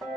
This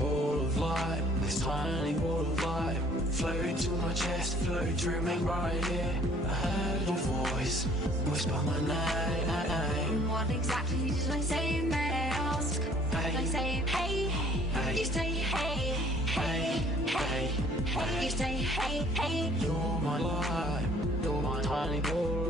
wall of light, this tiny wall of light Floated to my chest, floated through me right here I heard your voice, whisper my name What exactly did I say, may I ask? Did I say hey? Hey. You say hey, hey, hey, hey. You say hey, hey. You're my light, you're my tiny ball of